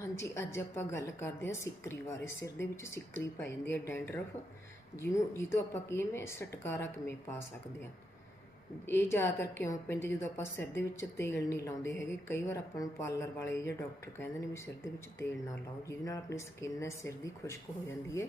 ਹਾਂਜੀ, ਅੱਜ ਆਪਾਂ ਗੱਲ ਕਰਦੇ ਹਾਂ ਸਿੱਕਰੀ ਬਾਰੇ। ਸਿਰ ਦੇ ਵਿੱਚ ਸਿੱਕਰੀ ਪੈ ਜਾਂਦੀ ਹੈ, ਡੈਂਡਰਫ, ਜਿਹਨੂੰ ਜਿਹ ਤੋਂ ਆਪਾਂ ਕਿਵੇਂ ਛਟਕਾਰਾ ਕਿਵੇਂ ਪਾ ਸਕਦੇ ਹਾਂ। ਇਹ ਜ਼ਿਆਦਾਤਰ ਕਿਉਂ ਪੈਂਦੀ ਜਦੋਂ ਆਪਾਂ ਸਿਰ ਦੇ ਵਿੱਚ ਤੇਲ ਨਹੀਂ ਲਾਉਂਦੇ ਹੈਗੇ, ਕਈ ਵਾਰ ਆਪਾਂ ਨੂੰ ਪਾਰਲਰ ਵਾਲੇ ਜਾਂ ਡਾਕਟਰ ਕਹਿੰਦੇ ਨੇ ਵੀ ਸਿਰ ਦੇ ਵਿੱਚ ਤੇਲ ਨਾ ਲਾਓ, ਜਿਹਦੇ ਨਾਲ ਆਪਣੀ ਸਕਿਨ ਹੈ, ਸਿਰ ਦੀ ਖੁਸ਼ਕ ਹੋ ਜਾਂਦੀ ਹੈ।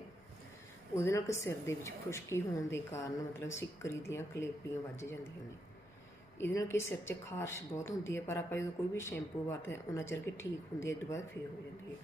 ਉਹਦੇ ਨਾਲ ਕਿ ਸਿਰ ਦੇ ਵਿੱਚ ਖੁਸ਼ਕੀ ਹੋਣ ਦੇ ਕਾਰਨ ਮਤਲਬ ਸਿੱਕਰੀ ਦੀਆਂ ਕਲੇਪੀਆਂ ਵੱਜ ਜਾਂਦੀਆਂ ਨੇ। ਇਹਦੇ ਨਾਲ ਕਿ ਸਿਰ 'ਚ ਖਾਰਸ਼ ਬਹੁਤ ਹੁੰਦੀ ਹੈ, ਪਰ ਆਪਾਂ ਜਦੋਂ ਕੋਈ ਵੀ ਸ਼ੈਂਪੂ ਵਰਤਦੇ ਹਾਂ, ਉਹਨਾਂ ਚਿਰ ਕਿ ਠੀਕ ਹੁੰਦੀ ਹੈ, ਇਹ ਤੋਂ ਬਾਅਦ ਫੇਰ ਹੋ ਜਾਂਦੀ ਹੈ।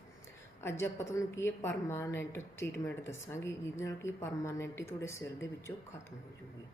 ਅੱਜ ਆਪਾਂ ਤੁਹਾਨੂੰ ਕੀ ਹੈ ਪਰਮਾਨੈਂਟ ਟ੍ਰੀਟਮੈਂਟ ਦੱਸਾਂਗੇ, ਜਿਹਦੇ ਨਾਲ ਕਿ ਪਰਮਾਨੈਂਟਲੀ ਤੁਹਾਡੇ ਸਿਰ ਦੇ ਵਿੱਚੋਂ ਖਤਮ ਹੋ ਜੂਗੀ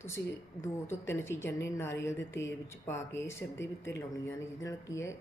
ਤੁਸੀਂ ਦੋ ਤੋਂ ਤਿੰਨ ਚੀਜ਼ਾਂ ਨੇ, ਨਾਰੀਅਲ ਦੇ ਤੇਲ ਵਿੱਚ ਪਾ ਕੇ ਸਿਰ ਦੇ ਵਿੱਚ ਲਾਉਣੀਆਂ ਨੇ, ਜਿਹਦੇ ਨਾਲ ਕੀ ਹੈ,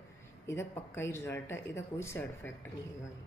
ਇਹਦਾ ਪੱਕਾ ਹੀ ਰਿਜ਼ਲਟ ਹੈ, ਇਹਦਾ ਕੋਈ ਸਾਈਡ ਇਫੈਕਟ ਨਹੀਂ ਹੈਗਾ ਜੀ।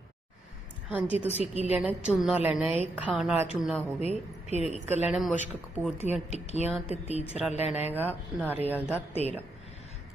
ਹਾਂਜੀ, ਤੁਸੀਂ ਕੀ ਲੈਣਾ, ਚੂਨਾ ਲੈਣਾ ਹੈ ਖਾਣ ਵਾਲਾ ਚੂਨਾ ਹੋਵੇ ਫਿਰ ਇੱਕ ਲੈਣਾ ਮੁਸ਼ਕ ਕਪੂਰ ਦੀਆਂ ਟਿੱਕੀਆਂ ਤੇ ਤੀਸਰਾ ਲੈਣਾ ਹੈਗਾ ਨਾਰੀਅਲ ਦਾ ਤੇਲ।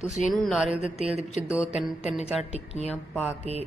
ਤੁਸੀਂ ਇਹਨੂੰ ਨਾਰੀਅਲ ਦੇ ਤੇਲ ਦੇ ਵਿੱਚ ਦੋ, ਤਿੰਨ ਤਿੰਨ, ਚਾਰ ਟਿੱਕੀਆਂ ਪਾ ਕੇ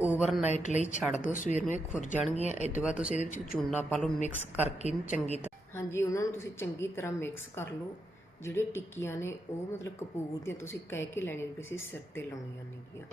ਓਵਰਨਾਈਟ ਲਈ ਛੱਡ ਦਿਓ। ਸਵੇਰ ਨੂੰ ਇਹ ਖੁਰ ਜਾਣਗੀਆਂ। ਇਸ ਤੋਂ ਬਾਅਦ ਤੁਸੀਂ ਇਹਦੇ ਵਿੱਚ ਚੂਨਾ ਪਾ ਲਓ ਮਿਕਸ ਕਰਕੇ ਇਹਨੂੰ ਚੰਗੀ ਤਰ੍ਹਾਂ। ਹਾਂਜੀ, ਉਹਨਾਂ ਨੂੰ ਤੁਸੀਂ ਚੰਗੀ ਤਰ੍ਹਾਂ ਮਿਕਸ ਕਰ ਲਓ। ਜਿਹੜੇ ਟਿੱਕੀਆਂ ਨੇ, ਉਹ ਮਤਲਬ ਕਪੂਰ ਦੀਆਂ ਤੁਸੀਂ ਕਹਿ ਕੇ ਲੈਣੀਆਂ ਨੇ ਵੀ ਅਸੀਂ ਸਿਰ ਤੇ ਲਾਉਣੀਆਂ ਨੇਗੀਆਂ।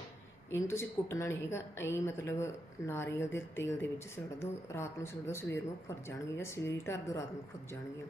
ਇਹਨੂੰ ਤੁਸੀਂ ਕੁੱਟਣਾ ਨਹੀਂ ਹੈਗਾ, ਐਂ ਮਤਲਬ ਨਾਰੀਅਲ ਦੇ ਤੇਲ ਦੇ ਵਿੱਚ ਸਿੱਟ ਦਿਓ ਰਾਤ ਨੂੰ ਸਿੱਟ ਦਿਓ ਸਵੇਰ ਨੂੰ ਖੁਰ ਜਾਣਗੀਆਂ ਜਾਂ ਸਵੇਰੇ ਧਰ ਦਿਓ ਰਾਤ ਨੂੰ ਖੁਰ ਜਾਣਗੀਆਂ।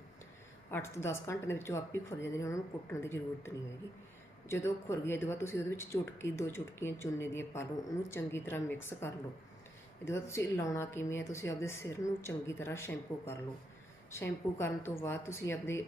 8 ਤੋਂ 10 ਘੰਟੇ ਦੇ ਵਿੱਚ ਆਪ ਹੀ ਖੁਰ ਜਾਂਦੇ ਨੇ, ਉਹਨਾਂ ਨੂੰ ਕੁੱਟਣ ਦੀ ਜ਼ਰੂਰਤ ਨਹੀਂ ਹੈਗੀ। ਜਦੋਂ ਖੁਰ ਗਈ ਇਹਦੇ ਬਾਅਦ ਤੁਸੀਂ ਉਹਦੇ ਵਿੱਚ ਚੁਟਕੀ, ਦੋ ਚੁਟਕੀਆਂ ਚੂਨੇ ਦੀਆਂ ਪਾ ਲਓ, ਉਹਨੂੰ ਚੰਗੀ ਤਰ੍ਹਾਂ ਮਿਕਸ ਕਰ ਲਓ। ਇਹਦੇ ਬਾਅਦ ਤੁਸੀਂ ਲਾਉਣਾ ਕਿਵੇਂ ਹੈ ਤੁਸੀਂ ਆਪਦੇ ਸਿਰ ਨੂੰ ਚੰਗੀ ਤਰ੍ਹਾਂ ਸ਼ੈਂਪੂ ਕਰ ਲਓ। ਸ਼ੈਂਪੂ ਕਰਨ ਤੋਂ ਬਾਅਦ ਤੁਸੀਂ ਆਪਦੇ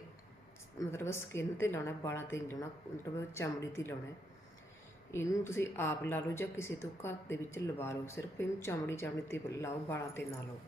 ਮਤਲਬ ਸਕਿਨ ਤੇ ਲਾਉਣਾ ਬਾਲਾਂ ਤੇ ਨਹੀਂ ਲਾਉਣਾ, ਮਤਲਬ ਚਮੜੀ ਤੇ ਲਾਉਣਾ। ਇਹਨੂੰ ਤੁਸੀਂ ਆਪ ਲਾ ਲਓ ਜਾਂ ਕਿਸੇ ਤੋਂ ਘਰ ਦੇ ਵਿੱਚ ਲਵਾ ਲਓ। ਸਿਰਫ ਇਹਨੂੰ ਚਮੜੀ ਚਮੜੀ ਤੇ ਲਾਓ, ਵਾਲਾਂ ਤੇ ਨਾ ਲਾਓ।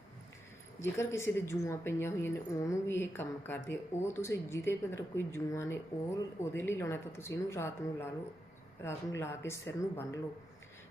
ਜੇਕਰ ਕਿਸੇ ਦੇ ਜੂਆਂ ਪਈਆਂ ਹੋਈਆਂ ਨੇ, ਉਹਨੂੰ ਵੀ ਇਹ ਕੰਮ ਕਰਦੇ ਉਹ ਤੁਸੀਂ ਜਿਹਦੇ ਮਤਲਬ ਕੋਈ ਜੂਆਂ ਨੇ, ਉਹ ਉਹਦੇ ਲਈ ਲਾਉਣਾ ਤਾਂ ਤੁਸੀਂ ਇਹਨੂੰ ਰਾਤ ਨੂੰ ਲਾ ਲਓ। ਰਾਤ ਨੂੰ ਲਾ ਕੇ ਸਿਰ ਨੂੰ ਬੰਨ ਲਓ।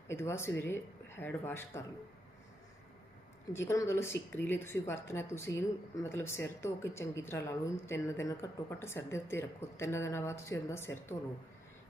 ਇਹ ਤੋਂ ਬਾਅਦ ਸਵੇਰੇ ਹੈਡ ਵਾਸ਼ ਕਰ ਲਓ। ਜੇਕਰ ਮਤਲਬ ਸਿੱਕਰੀ ਲਈ ਤੁਸੀਂ ਵਰਤਣਾ ਤੁਸੀਂ ਇਹਨੂੰ ਮਤਲਬ ਸਿਰ ਧੋ ਕੇ ਚੰਗੀ ਤਰ੍ਹਾਂ ਲਾ ਲਓ। ਇਹਨੂੰ ਤਿੰਨ ਦਿਨ ਘੱਟੋ ਘੱਟ ਸਿਰ ਦੇ ਉੱਤੇ ਰੱਖੋ। ਤਿੰਨ ਦਿਨਾਂ ਬਾਅਦ ਤੁਸੀਂ ਉਹਦਾ ਸਿਰ ਧੋ ਲਓ।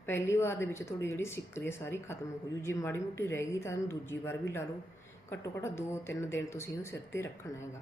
ਪਹਿਲੀ ਵਾਰ ਦੇ ਵਿੱਚ ਤੁਹਾਡੀ ਜਿਹੜੀ ਸਿੱਕਰੀ ਹੈ, ਸਾਰੀ ਖਤਮ ਹੋ ਜੂ। ਜੇ ਮਾੜੀ ਮੋਟੀ ਰਹਿ ਗਈ ਤਾਂ ਇਹਨੂੰ ਦੂਜੀ ਵਾਰ ਵੀ ਲਾ ਲਓ। ਘੱਟੋ ਘੱਟ 2-3 ਦਿਨ ਤੁਸੀਂ ਇਹਨੂੰ ਸਿਰ ਤੇ ਰੱਖਣਾ ਹੈਗਾ।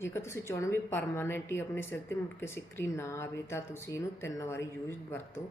ਜੇਕਰ ਤੁਸੀਂ ਚਾਹੁੰਦੇ ਵੀ ਪਰਮਾਨੈਂਟ ਹੀ ਆਪਣੇ ਸਿਰ ਤੇ ਮੁੜ ਕੇ ਸਿੱਕਰੀ ਨਾ ਆਵੇ, ਤਾਂ ਤੁਸੀਂ ਇਹਨੂੰ ਤਿੰਨ ਵਾਰੀ ਯੂਜ਼ ਵਰਤੋ।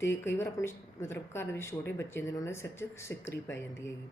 ਤੇ ਕਈ ਵਾਰ ਆਪਣੇ ਮਤਲਬ ਘਰ ਦੇ ਵਿੱਚ ਛੋਟੇ ਬੱਚੇ ਦੇ ਨੇ, ਉਹਨਾਂ ਦੇ ਸਿਰ 'ਚ ਸਿੱਕਰੀ ਪੈ ਜਾਂਦੀ ਹੈਗੀ।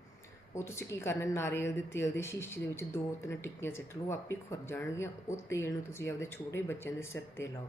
ਉਹ ਤੁਸੀਂ ਕੀ ਕਰਨਾ, ਨਾਰੀਅਲ ਦੇ ਤੇਲ ਦੇ ਸ਼ੀਸ਼ੇ ਦੇ ਵਿੱਚ ਦੋ ਤਿੰਨ ਟਿੱਕੀਆਂ ਸਿੱਟ ਲਓ ਆਪੇ ਖੁਰ ਜਾਣਗੀਆਂ। ਉਹ ਤੇਲ ਨੂੰ ਤੁਸੀਂ ਆਪਦੇ ਛੋਟੇ ਬੱਚਿਆਂ ਦੇ ਸਿਰ ਤੇ ਲਾਓ।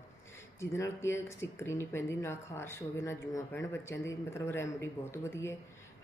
ਜਿਹਦੇ ਨਾਲ ਕੀ ਹੈ ਸਿੱਕਰੀ ਨਹੀਂ ਪੈਂਦੀ, ਨਾ ਖਾਰਸ਼ ਹੋਵੇ, ਨਾ ਜੂਆਂ ਪੈਣ। ਬੱਚਿਆਂ ਦੀ ਮਤਲਬ ਰੈਮਡੀ ਬਹੁਤ ਵਧੀਆ ਹੈ।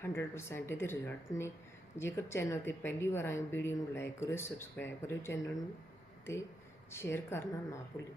100% ਇਹਦੇ ਰਿਜ਼ਲਟ ਨੇ। ਜੇਕਰ ਚੈਨਲ ਤੇ ਪਹਿਲੀ ਵਾਰ ਆਏ ਹੋ ਵੀਡੀਓ ਨੂੰ ਲਾਈਕ ਕਰੋ ਸਬਸਕ੍ਰਾਈਬ ਕਰਿਓ ਚੈਨਲ ਨੂੰ ਤੇ ਸ਼ੇਅਰ ਕਰਨਾ ਨਾ ਭੁੱਲਿਓ।